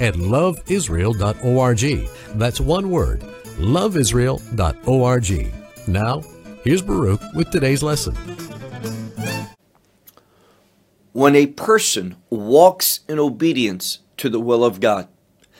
at loveisrael.org. That's one word, loveisrael.org. Now, here's Baruch with today's lesson. When a person walks in obedience to the will of God,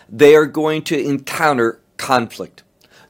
they are going to encounter conflict.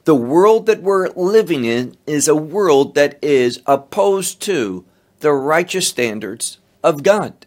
The world that we're living in is a world that is opposed to the righteous standards of God.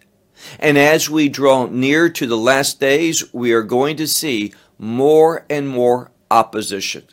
And as we draw near to the last days, we are going to see more and more opposition.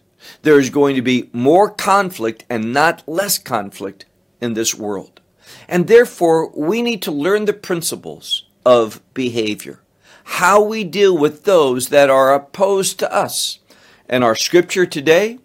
There is going to be more conflict and not less conflict in this world. And therefore, we need to learn the principles of behavior, how we deal with those that are opposed to us. And our scripture today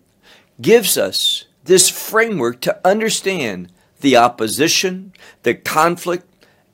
gives us this framework to understand the opposition, the conflict,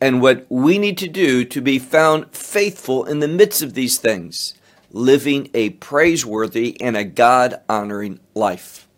and what we need to do to be found faithful in the midst of these things, living a praiseworthy and a God honoring life.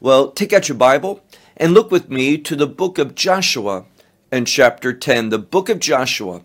Well, take out your Bible and look with me to the book of Joshua and chapter 10. The book of Joshua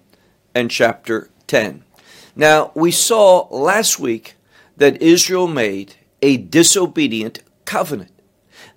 and chapter 10. Now, we saw last week that Israel made a disobedient covenant.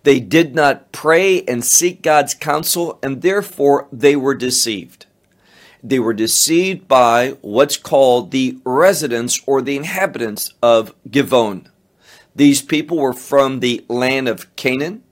They did not pray and seek God's counsel, and therefore they were deceived. They were deceived by what's called the residents or the inhabitants of Givon. These people were from the land of Canaan,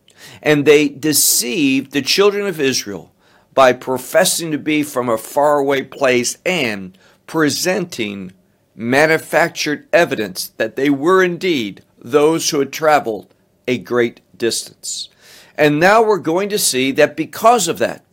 and they deceived the children of Israel by professing to be from a faraway place and presenting manufactured evidence that they were indeed those who had traveled a great distance. And now we're going to see that because of that,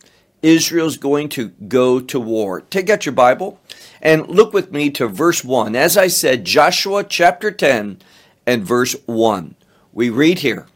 Israel's going to go to war. Take out your Bible and look with me to verse 1. As I said, Joshua chapter 10 and verse 1. We read here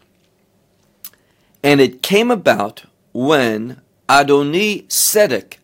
And it came about when Adoni Sedek,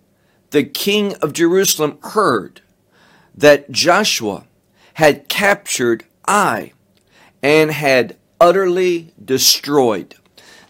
the king of Jerusalem, heard that Joshua had captured Ai and had utterly destroyed.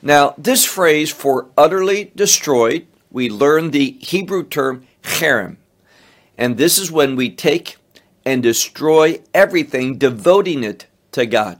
Now, this phrase for utterly destroyed we learn the Hebrew term cherem. And this is when we take and destroy everything, devoting it to God.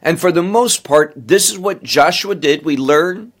And for the most part, this is what Joshua did. We learn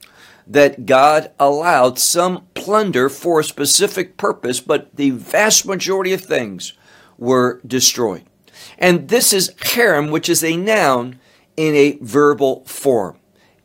that God allowed some plunder for a specific purpose, but the vast majority of things were destroyed. And this is cherem, which is a noun in a verbal form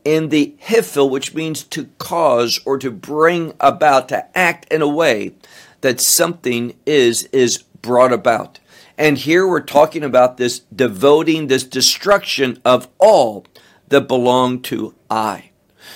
in the hifil, which means to cause or to bring about, to act in a way that something is is brought about. And here we're talking about this devoting, this destruction of all that belong to Ai.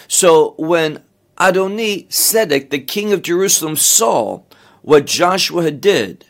So when Adoni Sedek, the king of Jerusalem, saw what Joshua had did,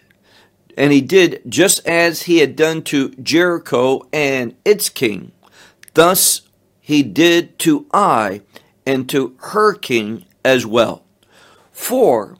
and he did just as he had done to Jericho and its king, thus he did to Ai and to her king as well. For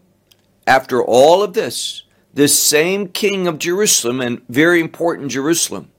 after all of this, this same king of Jerusalem, and very important Jerusalem,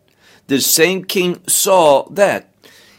this same king saw that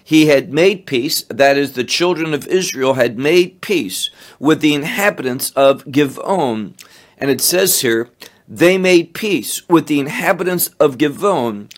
he had made peace, that is, the children of Israel had made peace with the inhabitants of Givon. And it says here, they made peace with the inhabitants of Givon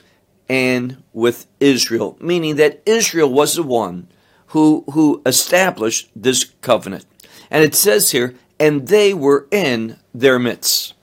and with Israel, meaning that Israel was the one who, who established this covenant. And it says here, and they were in their midst.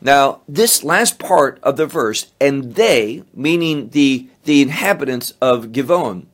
Now, this last part of the verse, and they, meaning the, the inhabitants of Givon,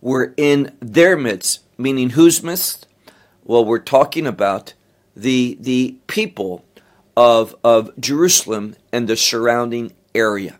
were in their midst, meaning whose midst? Well, we're talking about the, the people of, of Jerusalem and the surrounding area.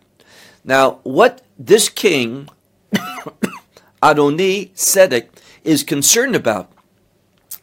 Now, what this king, Adoni Sedek, is concerned about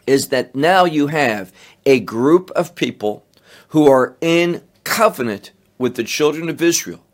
is that now you have a group of people who are in covenant with the children of Israel,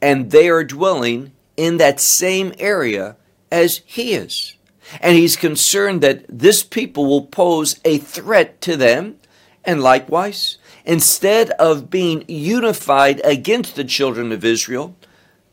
and they are dwelling in that same area as he is. And he's concerned that this people will pose a threat to them. And likewise, instead of being unified against the children of Israel,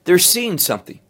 they're seeing something.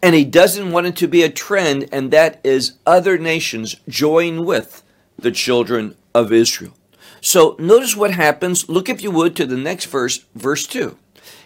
And he doesn't want it to be a trend, and that is other nations join with the children of Israel. So notice what happens. Look, if you would, to the next verse, verse 2.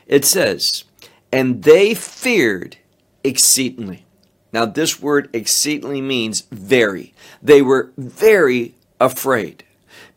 It says, And they feared exceedingly. Now, this word exceedingly means very. They were very afraid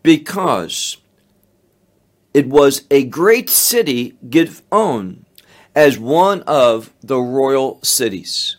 because it was a great city Givon as one of the royal cities.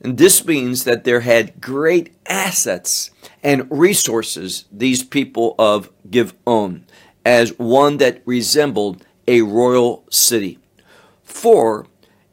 And this means that there had great assets and resources, these people of Givon, as one that resembled a royal city. For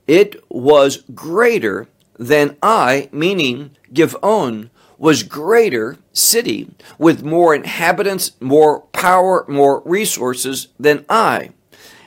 it was greater than Ai, meaning Givon, was greater city with more inhabitants, more power, more resources than Ai.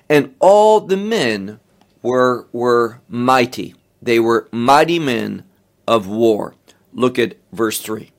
And all the men were, were mighty. They were mighty men of war. Look at verse 3.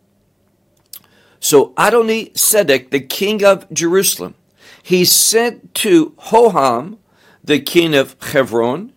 So Adoni Sedek, the king of Jerusalem, he sent to Hoham, the king of Hebron,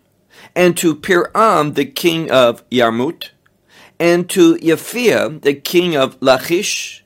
and to Piram, the king of Yarmut, and to Yaphia, the king of Lachish,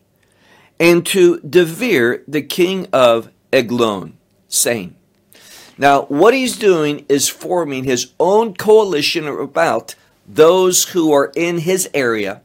and to Devir, the king of Eglon, saying, Now, what he's doing is forming his own coalition about those who are in his area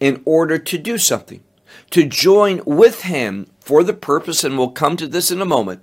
in order to do something, to join with him for the purpose, and we'll come to this in a moment,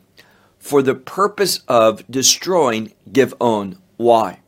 for the purpose of destroying Givon. Why?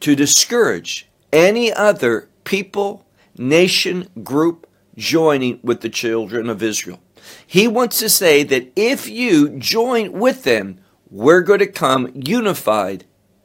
To discourage any other people, nation, group joining with the children of Israel. He wants to say that if you join with them, we're going to come unified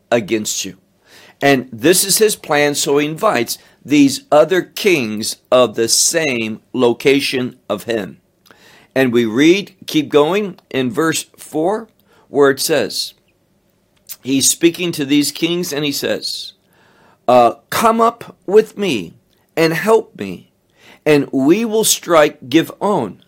against you. And this is his plan, so he invites these other kings of the same location of him. And we read, keep going in verse 4, where it says, He's speaking to these kings and he says, uh, Come up with me and help me, and we will strike Givon,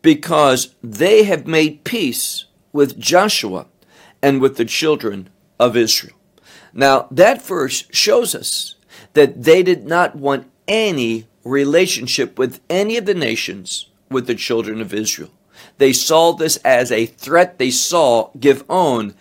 because they have made peace with Joshua and with the children of Israel. Now, that verse shows us that they did not want any relationship with any of the nations with the children of Israel. They saw this as a threat. They saw Givon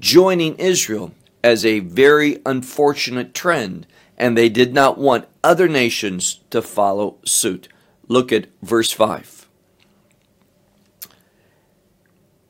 joining Israel as a very unfortunate trend, and they did not want other nations to follow suit. Look at verse 5.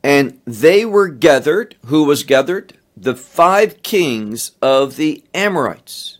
And they were gathered, who was gathered? the five kings of the Amorites.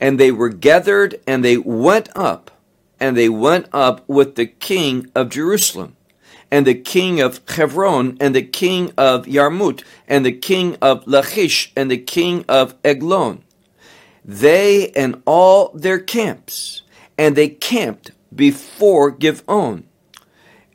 And they were gathered and they went up, and they went up with the king of Jerusalem, and the king of Hebron, and the king of Yarmut, and the king of Lachish, and the king of Eglon. They and all their camps, and they camped before Givon,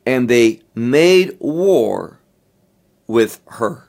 and they made war with her.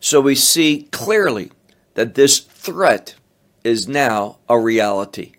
So we see clearly that this threat is now a reality.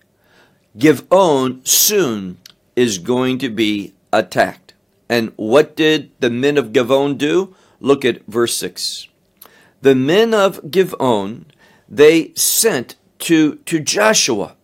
Givon soon is going to be attacked. And what did the men of Givon do? Look at verse 6. The men of Givon, they sent to, to Joshua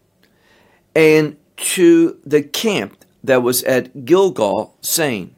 and to the camp that was at Gilgal, saying,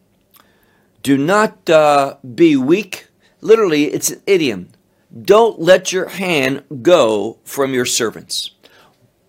Do not uh, be weak Literally, it's an idiom. Don't let your hand go from your servants.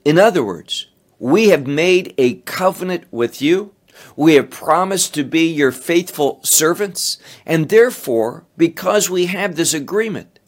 In other words, we have made a covenant with you. We have promised to be your faithful servants. And therefore, because we have this agreement,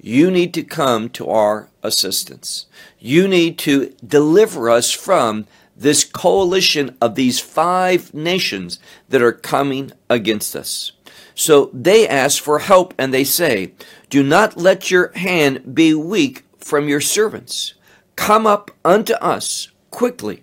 you need to come to our assistance. You need to deliver us from this coalition of these five nations that are coming against us. So they ask for help and they say, Do not let your hand be weak from your servants. Come up unto us quickly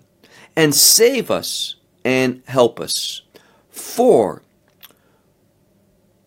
and save us and help us. For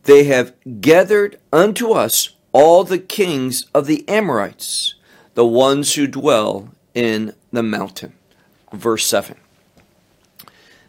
they have gathered unto us all the kings of the Amorites, the ones who dwell in the mountain. Verse 7.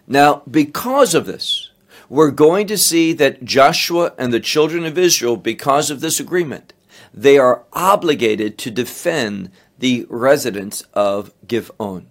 Now, because of this, we're going to see that Joshua and the children of Israel, because of this agreement, they are obligated to defend the residents of Givon.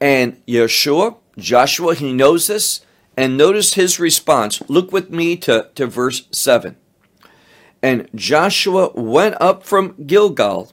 And Yeshua, Joshua, he knows this, and notice his response. Look with me to, to verse 7. And Joshua went up from Gilgal,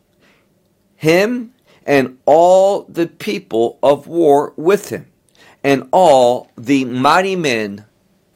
him and all the people of war with him, and all the mighty men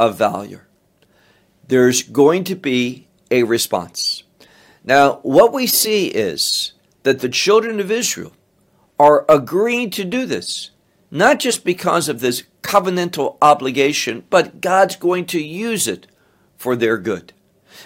of valor. There's going to be a response. Now, what we see is that the children of Israel are agreeing to do this, not just because of this covenantal obligation, but God's going to use it for their good.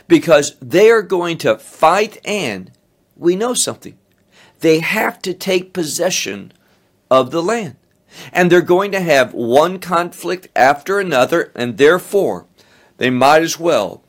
Because they are going to fight, and we know something. They have to take possession of the land. And they're going to have one conflict after another, and therefore they might as well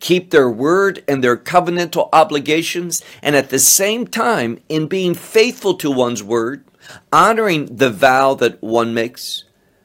keep their word and their covenantal obligations, and at the same time, in being faithful to one's word, honoring the vow that one makes,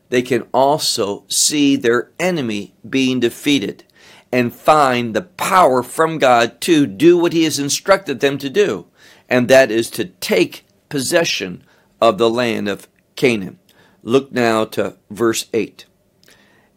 they can also see their enemy being defeated and find the power from God to do what He has instructed them to do, and that is to take possession of the land of Canaan. Look now to verse 8.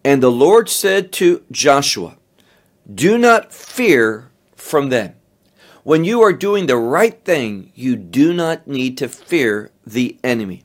And the Lord said to Joshua, Do not fear from them. When you are doing the right thing, you do not need to fear the enemy.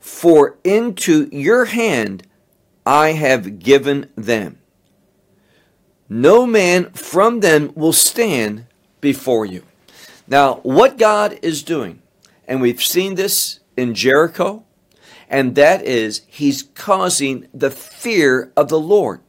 For into your hand I have given them. No man from them will stand before you. Now, what God is doing, and we've seen this in Jericho, and that is He's causing the fear of the Lord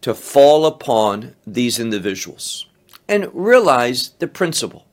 to fall upon these individuals. And realize the principle.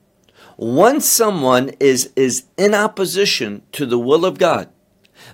Once someone is, is in opposition to the will of God,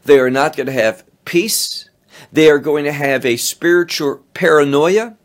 they are not going to have peace. They are going to have a spiritual paranoia.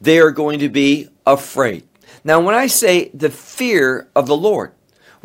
They are going to be afraid. Now, when I say the fear of the Lord,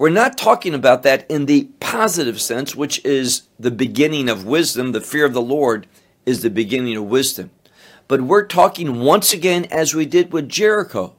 we're not talking about that in the positive sense, which is the beginning of wisdom. The fear of the Lord is the beginning of wisdom. But we're talking once again, as we did with Jericho,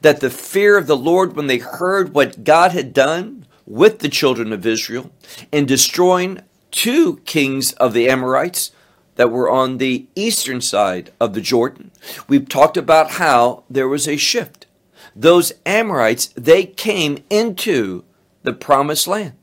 that the fear of the Lord, when they heard what God had done with the children of Israel in destroying two kings of the Amorites that were on the eastern side of the Jordan, we've talked about how there was a shift. Those Amorites, they came into the promised land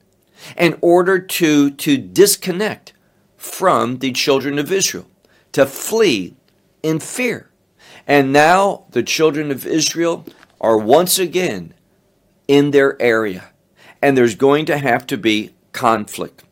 in order to, to disconnect from the children of Israel, to flee in fear. And now the children of Israel are once again in their area, and there's going to have to be conflict.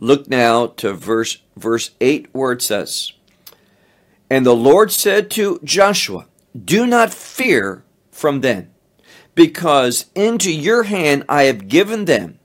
Look now to verse verse 8 where it says, And the Lord said to Joshua, Do not fear from them, because into your hand I have given them,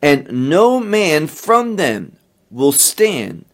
and no man from them will stand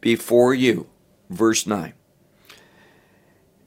before you. Verse 9.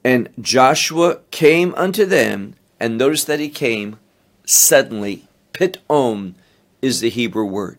And Joshua came unto them, and notice that he came suddenly. Pitom is the Hebrew word.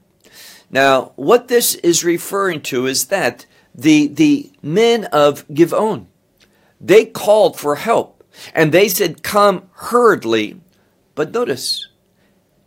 Now, what this is referring to is that the, the men of Givon, they called for help, and they said, Come hurriedly. But notice,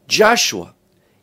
Joshua,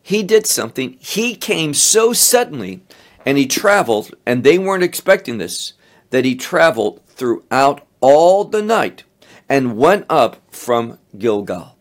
he did something. He came so suddenly, and he traveled, and they weren't expecting this, that he traveled throughout all the night and went up from Gilgal.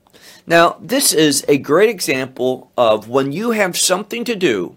Now, this is a great example of when you have something to do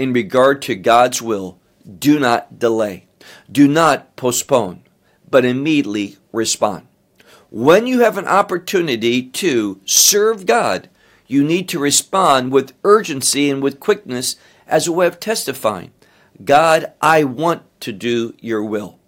in regard to God's will, do not delay. Do not postpone, but immediately respond. When you have an opportunity to serve God, you need to respond with urgency and with quickness as a way of testifying. God, I want to do your will.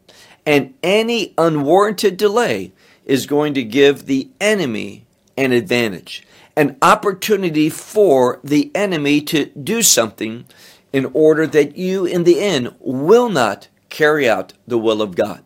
And any unwarranted delay is going to give the enemy an advantage, an opportunity for the enemy to do something in order that you, in the end, will not carry out the will of God.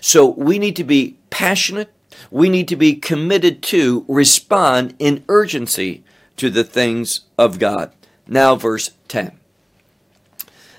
So we need to be passionate. We need to be committed to respond in urgency to the things of God. Now, verse 10.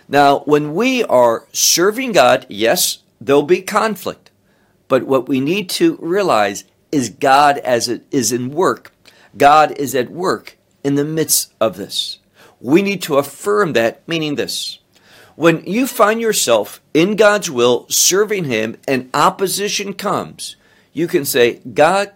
Now, when we are serving God, yes, there'll be conflict. But what we need to realize is God as it is in work. God is at work in the midst of this. We need to affirm that, meaning this. When you find yourself in God's will, serving Him, and opposition comes, you can say, God,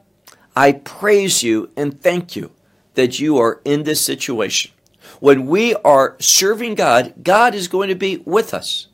I praise you and thank you that you are in this situation. When we are serving God, God is going to be with us.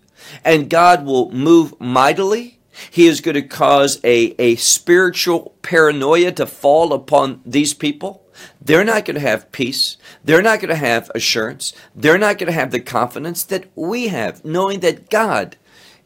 And God will move mightily. He is going to cause a, a spiritual paranoia to fall upon these people. They're not going to have peace. They're not going to have assurance. They're not going to have the confidence that we have, knowing that God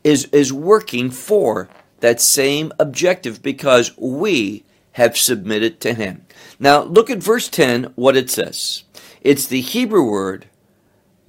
is, is working for that same objective because we have submitted to Him. Now, look at verse 10, what it says. It's the Hebrew word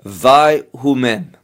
vayhumem.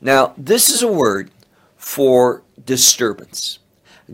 Now, this is a word for disturbance.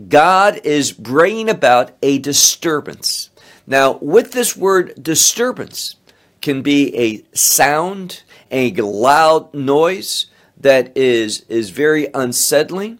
God is bringing about a disturbance. Now, with this word disturbance can be a sound, a loud noise that is, is very unsettling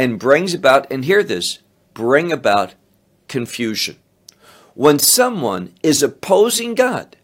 and brings about, and hear this, bring about confusion. When someone is opposing God,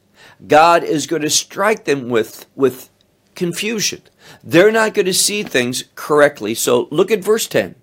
God is going to strike them with, with confusion. They're not going to see things correctly. So look at verse 10.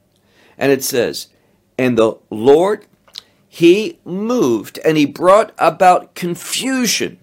And it says, And the Lord, he moved and he brought about confusion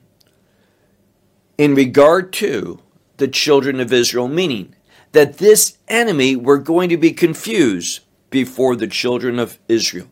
in regard to the children of Israel, meaning that this enemy were going to be confused before the children of Israel.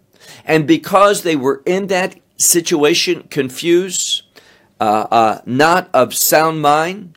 And because they were in that situation, confused, uh, uh, not of sound mind,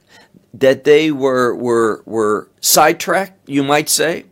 that they were, were, were sidetracked, you might say,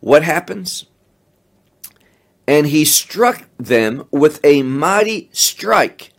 what happens? And he struck them with a mighty strike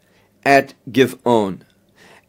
at Givon.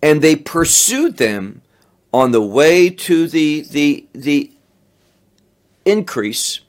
And they pursued them on the way to the, the, the increase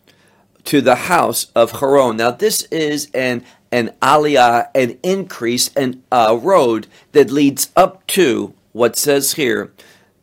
to the house of Haron. Now, this is an an aliyah, an increase, an uh, road that leads up to what says here,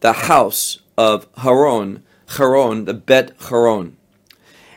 the house of Haron, Haron, the Bet Haron.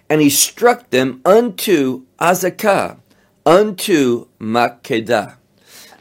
And he struck them unto Azekah, unto Makkedah.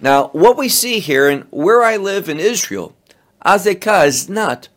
Now, what we see here, and where I live in Israel, Azekah is not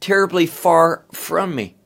terribly far from me.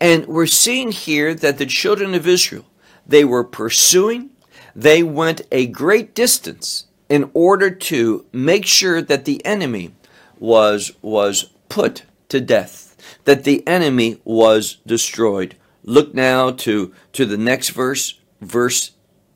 And we're seeing here that the children of Israel, they were pursuing, they went a great distance in order to make sure that the enemy was, was put to death, that the enemy was destroyed. Look now to, to the next verse, verse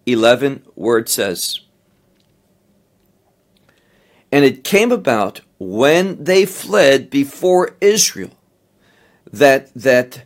11, where it says, And it came about when they fled before Israel that, that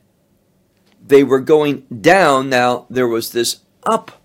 they were going down. Now there was this up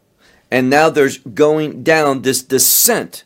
and now there's going down this descent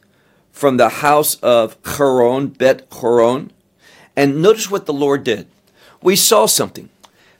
from the house of Haron, Bet Haron. And notice what the Lord did. We saw something.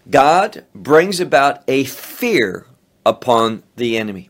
God brings about a fear upon the enemy.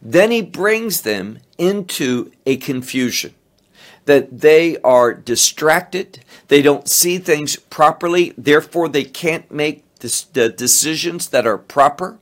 Then he brings them into a confusion that they are distracted, they don't see things properly, therefore they can't make the decisions that are proper.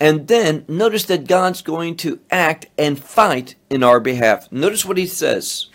And then notice that God's going to act and fight in our behalf. Notice what he says.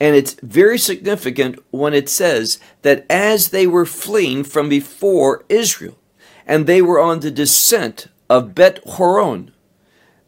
And it's very significant when it says that as they were fleeing from before Israel, and they were on the descent of Bet Horon,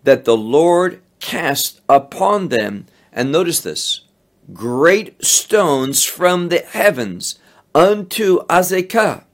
that the Lord cast upon them, and notice this, great stones from the heavens unto Azekah,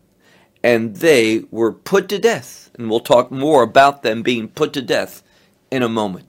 and they were put to death and we'll talk more about them being put to death in a moment.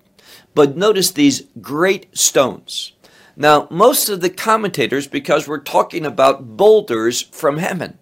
But notice these great stones. Now, most of the commentators, because we're talking about boulders from heaven,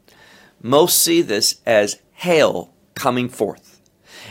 most see this as hail coming forth.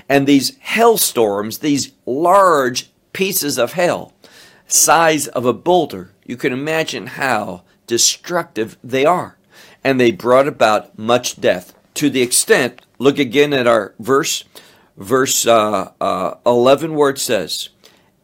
And these hailstorms, these large pieces of hail, size of a boulder, you can imagine how destructive they are. And they brought about much death to the extent Look again at our verse, verse uh, uh, 11, where it says,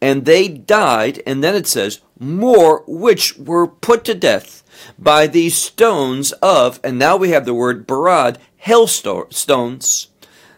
And they died, and then it says, More which were put to death by these stones of, and now we have the word barad, hailstones,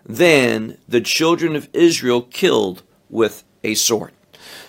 then the children of Israel killed with a sword.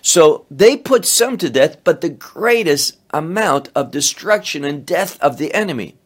So they put some to death, but the greatest amount of destruction and death of the enemy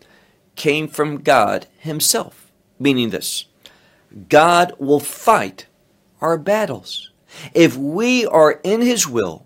came from God Himself. Meaning this God will fight our battles. If we are in His will,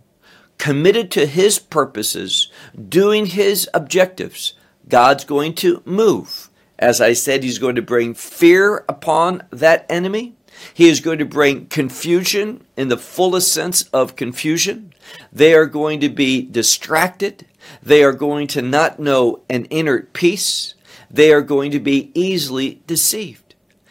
committed to His purposes, doing His objectives, God's going to move. As I said, He's going to bring fear upon that enemy. He is going to bring confusion in the fullest sense of confusion. They are going to be distracted. They are going to not know an inner peace. They are going to be easily deceived.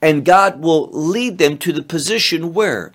And God will lead them to the position where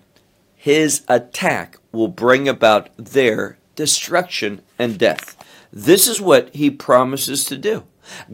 his attack will bring about their destruction and death. This is what he promises to do.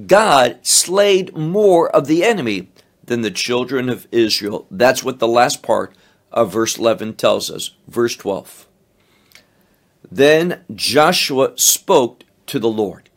God slayed more of the enemy than the children of Israel. That's what the last part of verse 11 tells us. Verse 12. Then Joshua spoke to the Lord.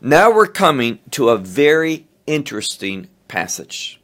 Now we're coming to a very interesting passage.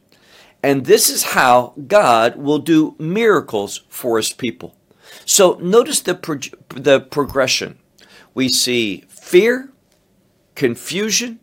And this is how God will do miracles for his people. So notice the, pro- the progression. We see fear, confusion,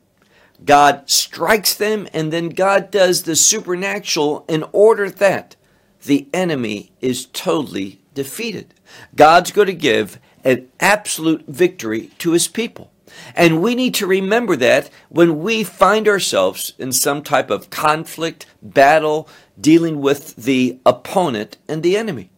God strikes them, and then God does the supernatural in order that the enemy is totally defeated. God's going to give an absolute victory to his people. And we need to remember that when we find ourselves in some type of conflict, battle, dealing with the opponent and the enemy.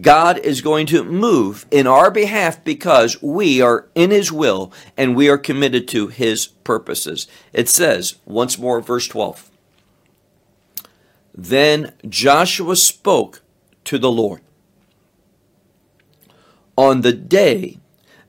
God is going to move in our behalf because we are in His will and we are committed to His purposes. It says, once more, verse 12. Then Joshua spoke to the Lord on the day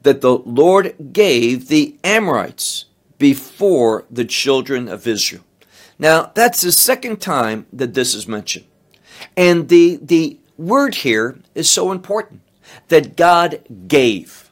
that the Lord gave the Amorites before the children of Israel. Now, that's the second time that this is mentioned. And the, the word here is so important that God gave.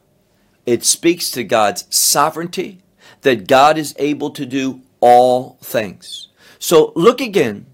It speaks to God's sovereignty, that God is able to do all things. So look again.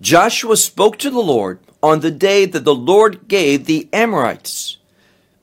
Joshua spoke to the Lord on the day that the Lord gave the Amorites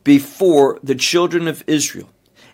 before the children of Israel.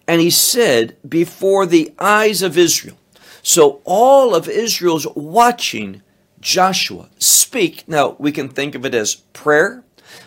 And he said, before the eyes of Israel. So all of Israel's watching Joshua speak. Now, we can think of it as prayer,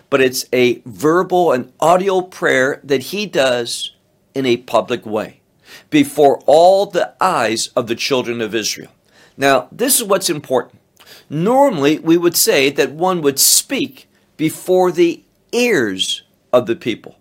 but it's a verbal and audio prayer that he does in a public way before all the eyes of the children of Israel. Now, this is what's important. Normally, we would say that one would speak before the ears of the people.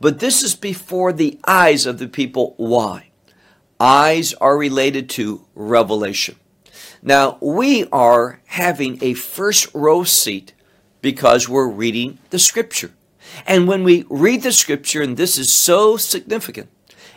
But this is before the eyes of the people. Why? Eyes are related to revelation. Now, we are having a first row seat because we're reading the scripture. And when we read the scripture, and this is so significant,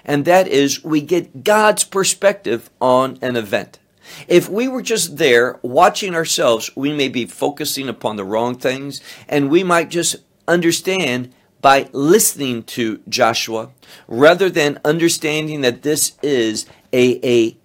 and that is we get God's perspective on an event. If we were just there watching ourselves, we may be focusing upon the wrong things, and we might just understand by listening to Joshua rather than understanding that this is a, a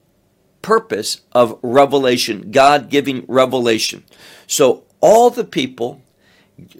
purpose of revelation, God giving revelation. So all the people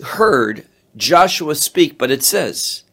heard Joshua speak, but it says,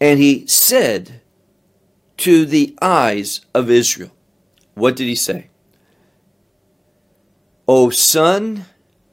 and he said to the eyes of Israel, what did he say? O sun,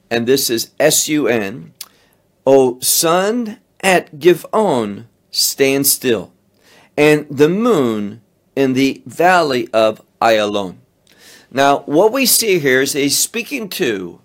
and this is S U N, O sun at Givon, stand still, and the moon in the valley of Ayalon. Now, what we see here is he's speaking to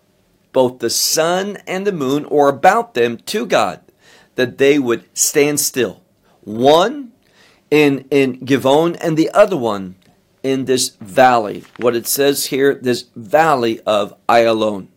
both the sun and the moon, or about them to God, that they would stand still. One in, in Givon, and the other one in this valley. What it says here, this valley of Ayalon.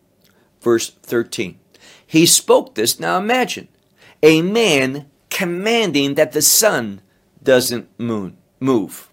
Verse 13. He spoke this. Now imagine a man commanding that the sun doesn't moon, move.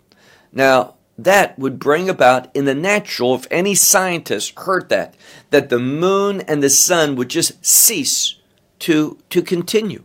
Now, that would bring about in the natural, if any scientist heard that, that the moon and the sun would just cease to, to continue.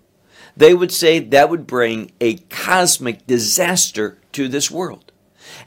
They would say that would bring a cosmic disaster to this world.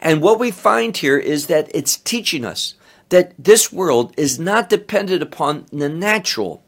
And what we find here is that it's teaching us that this world is not dependent upon the natural,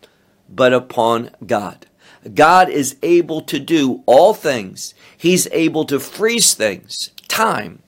but upon God. God is able to do all things. He's able to freeze things, time,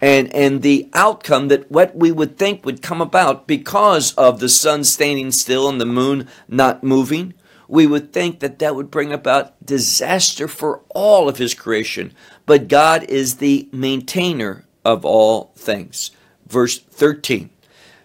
and and the outcome that what we would think would come about because of the sun standing still and the moon not moving we would think that that would bring about disaster for all of his creation. But god is the maintainer of all things. Verse 13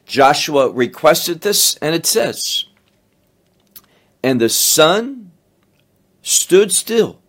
joshua requested this and it says and the sun stood still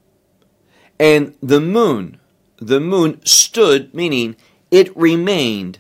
and the moon the moon stood meaning it remained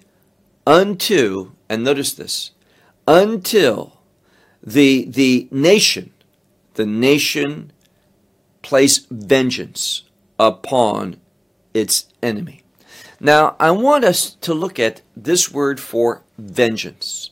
until, and notice this, until the, the nation, the nation placed vengeance upon its enemy. Now, I want us to look at this word for vengeance.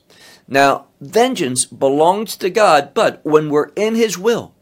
Now, vengeance belongs to God, but when we're in His will,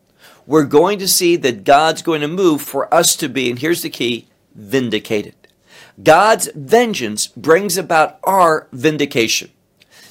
we're going to see that God's going to move for us to be, and here's the key, vindicated. God's vengeance brings about our vindication.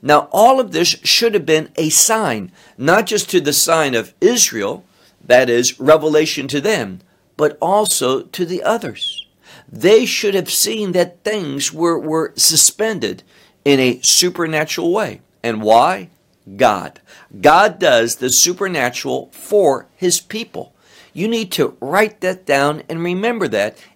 Now, all of this should have been a sign, not just to the sign of Israel, that is, revelation to them, but also to the others. They should have seen that things were, were suspended in a supernatural way. And why? God. God does the supernatural for his people. You need to write that down and remember that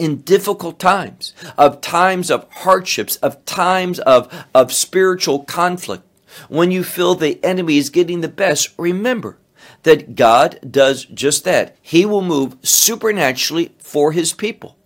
in difficult times, of times of hardships, of times of, of spiritual conflict. When you feel the enemy is getting the best, remember that God does just that. He will move supernaturally for his people.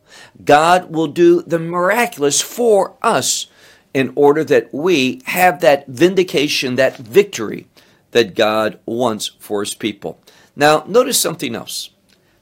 God will do the miraculous for us in order that we have that vindication, that victory that God wants for his people. Now, notice something else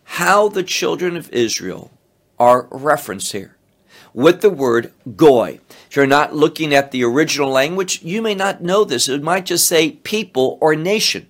how the children of Israel are referenced here with the word goy. If you're not looking at the original language, you may not know this. It might just say people or nation,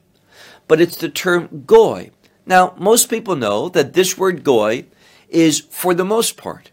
but it's the term goy. Now, most people know that this word goy is, for the most part,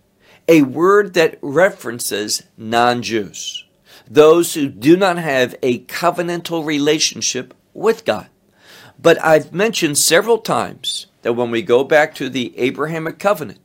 a word that references non Jews, those who do not have a covenantal relationship with God. But I've mentioned several times that when we go back to the Abrahamic covenant,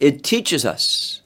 it teaches us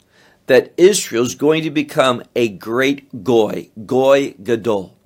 that Israel is going to become a great goy, goy gadol.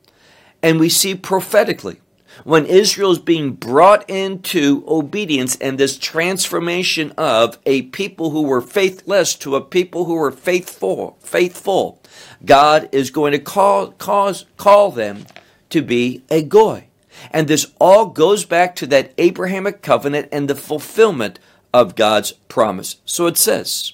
And we see prophetically when Israel is being brought into obedience and this transformation of a people who were faithless to a people who were faithful, faithful, God is going to call, cause, call them to be a goy. And this all goes back to that Abrahamic covenant and the fulfillment of God's promise. So it says,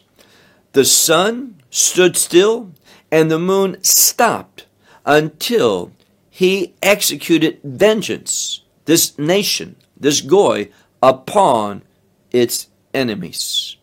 The sun stood still and the moon stopped until he executed vengeance, this nation, this Goy, upon its enemies.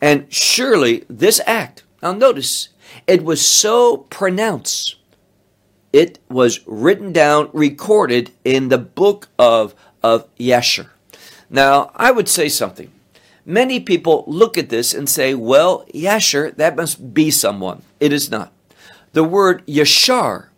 And surely this act, now notice, it was so pronounced it was written down, recorded in the book of, of Yasher. Now, I would say something. Many people look at this and say, well, Yasher, that must be someone. It is not. The word Yashar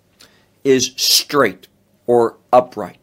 is straight or upright.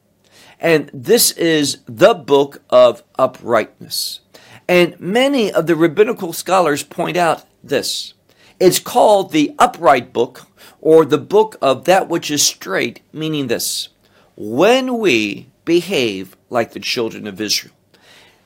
And this is the book of uprightness. And many of the rabbinical scholars point out this. It's called the upright book or the book of that which is straight, meaning this when we behave like the children of Israel.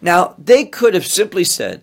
Now, they could have simply said,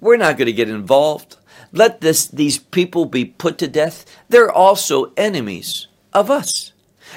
We're not going to get involved. Let this, these people be put to death. They're also enemies of us.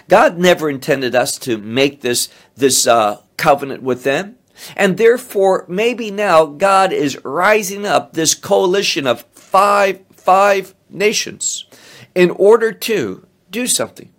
God never intended us to make this, this uh, covenant with them. And therefore, maybe now God is rising up this coalition of five, five nations in order to do something,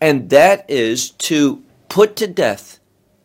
and that is to put to death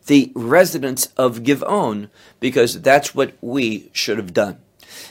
the residents of Givon, because that's what we should have done.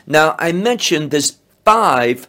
Now, I mentioned this five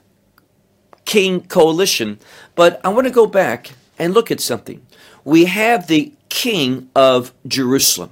king coalition, but I want to go back and look at something. We have the king of Jerusalem.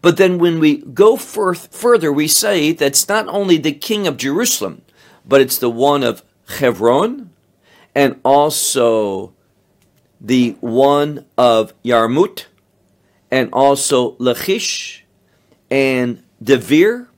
But then when we go forth further, we say that's not only the king of Jerusalem, but it's the one of Hebron, and also the one of Yarmut, and also Lachish, and Devir,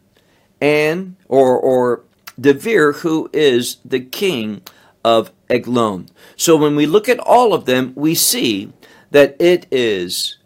and or or Devir, who is the king of Eglon. So when we look at all of them, we see that it is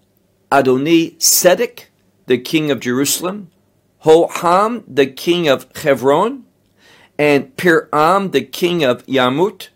Adoni Sedek, the king of Jerusalem, Hoham, the king of Hebron, and Piram, the king of Yamut,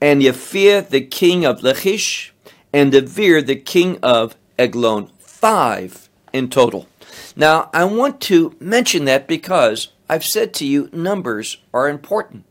and Yaphir, the king of Lachish, and Devir, the king of Eglon. Five in total. Now, I want to mention that because I've said to you, numbers are important.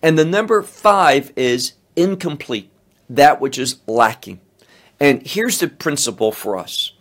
And the number five is incomplete, that which is lacking. And here's the principle for us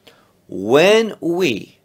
when we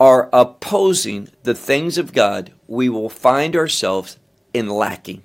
are opposing the things of God, we will find ourselves in lacking.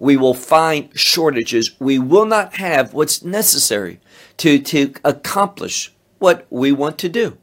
We will find shortages. We will not have what's necessary to, to accomplish what we want to do.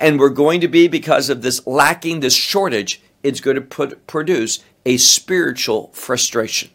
And we're going to be, because of this lacking, this shortage, it's going to put, produce a spiritual frustration.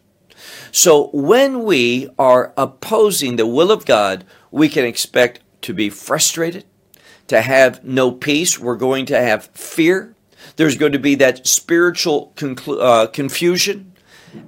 So when we are opposing the will of God, we can expect to be frustrated, to have no peace. We're going to have fear. There's going to be that spiritual conclu- uh, confusion.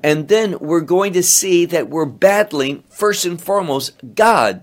And then we're going to see that we're battling, first and foremost, God.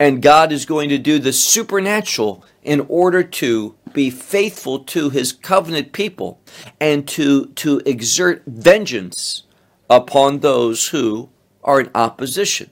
And God is going to do the supernatural in order to be faithful to his covenant people and to, to exert vengeance upon those who are in opposition.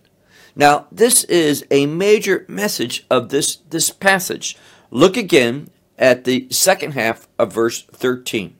Now, this is a major message of this, this passage. Look again at the second half of verse 13.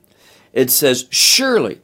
It says, Surely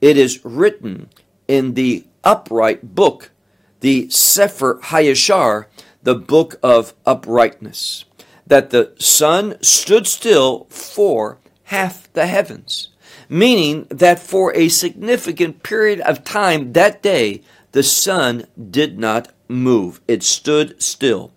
it is written in the upright book, the Sefer Hayashar, the book of uprightness, that the sun stood still for half the heavens, meaning that for a significant period of time that day, the sun did not move. It stood still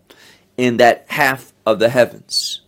in that half of the heavens.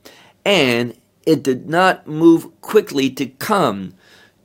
And it did not move quickly to come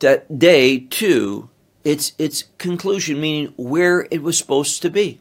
that day to its, its conclusion, meaning where it was supposed to be.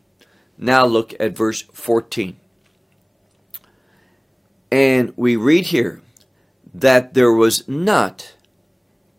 Now look at verse 14. And we read here that there was not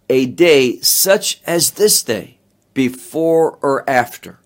a day such as this day before or after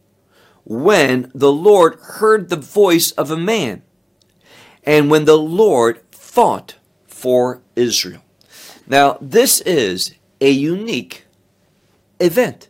when the Lord heard the voice of a man and when the Lord fought for Israel. Now, this is a unique event.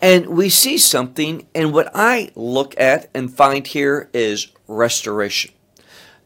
And we see something, and what I look at and find here is restoration.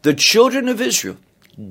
The children of Israel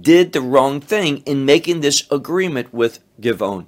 did the wrong thing in making this agreement with Givon.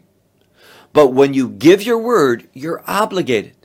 But when you give your word, you're obligated.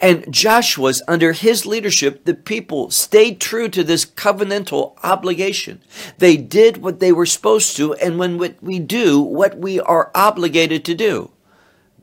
And Joshua's, under his leadership, the people stayed true to this covenantal obligation. They did what they were supposed to, and when we do what we are obligated to do,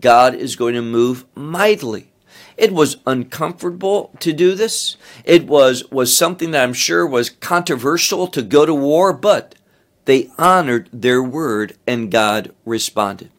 God is going to move mightily. It was uncomfortable to do this. It was, was something that I'm sure was controversial to go to war, but they honored their word and God responded.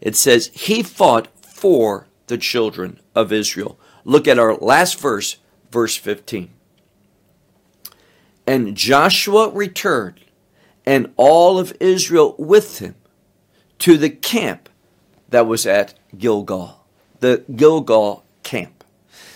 It says, He fought for the children of Israel. Look at our last verse, verse 15. And Joshua returned, and all of Israel with him, to the camp that was at Gilgal, the Gilgal camp.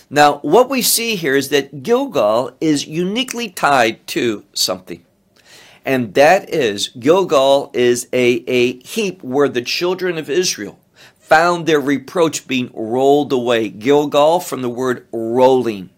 Now, what we see here is that Gilgal is uniquely tied to something. And that is, Gilgal is a, a heap where the children of Israel found their reproach being rolled away. Gilgal from the word rolling.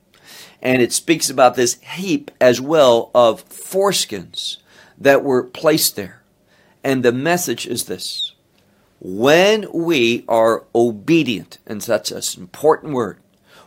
And it speaks about this heap as well of foreskins that were placed there. And the message is this when we are obedient, and that's an important word,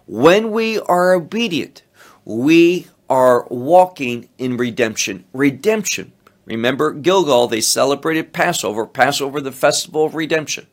when we are obedient, we are walking in redemption. Redemption. Remember Gilgal, they celebrated Passover, Passover, the festival of redemption.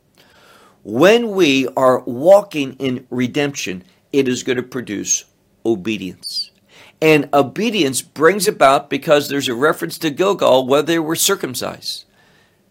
When we are walking in redemption, it is going to produce obedience. And obedience brings about because there's a reference to Gilgal where they were circumcised.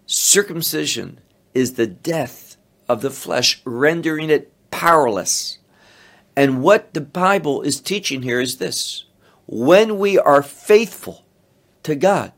Circumcision is the death of the flesh, rendering it powerless. And what the Bible is teaching here is this when we are faithful to God,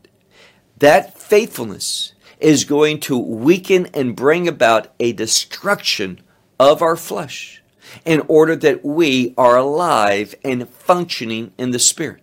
that faithfulness is going to weaken and bring about a destruction of our flesh in order that we are alive and functioning in the Spirit.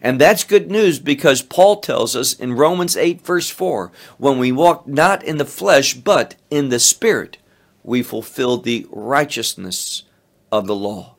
And that's good news because Paul tells us in Romans 8, verse 4 when we walk not in the flesh, but in the Spirit, we fulfill the righteousness of the law.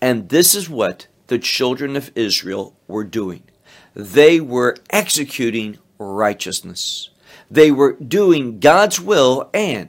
And this is what the children of Israel were doing. They were executing righteousness. They were doing God's will, and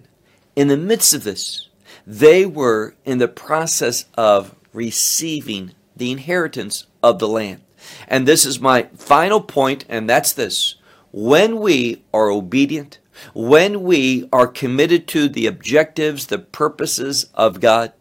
in the midst of this, they were in the process of receiving the inheritance of the land. And this is my final point, and that's this. When we are obedient, when we are committed to the objectives, the purposes of God,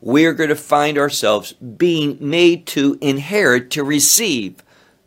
we are going to find ourselves being made to inherit, to receive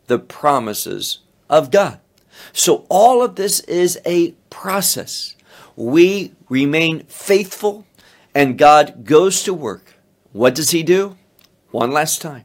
the promises of God. So all of this is a process. We remain faithful and God goes to work. What does he do? One last time.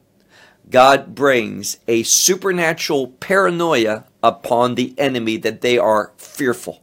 God brings a supernatural paranoia upon the enemy that they are fearful.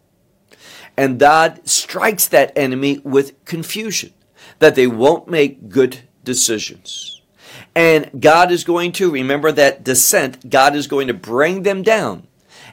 And God strikes that enemy with confusion, that they won't make good decisions. And God is going to, remember that descent, God is going to bring them down.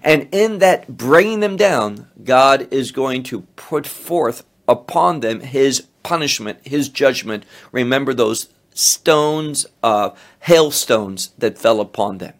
And in that bringing them down, God is going to put forth upon them his punishment, his judgment. Remember those stones, uh, hailstones that fell upon them.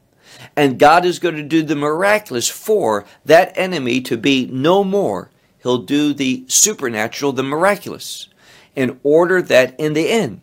And God is going to do the miraculous for that enemy to be no more. He'll do the supernatural, the miraculous, in order that in the end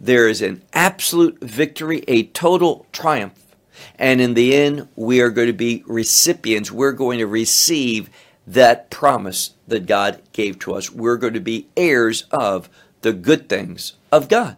there is an absolute victory, a total triumph. And in the end, we are going to be recipients. We're going to receive that promise that God gave to us. We're going to be heirs of the good things of God.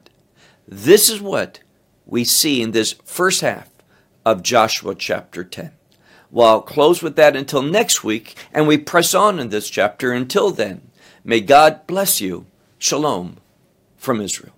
This is what we see in this first half of Joshua chapter 10. Well, I'll close with that until next week, and we press on in this chapter. Until then, may God bless you. Shalom from Israel.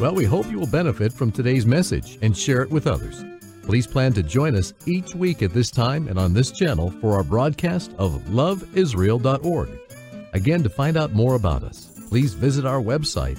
Well, we hope you will benefit from today's message and share it with others. Please plan to join us each week at this time and on this channel for our broadcast of loveisrael.org. Again, to find out more about us, please visit our website,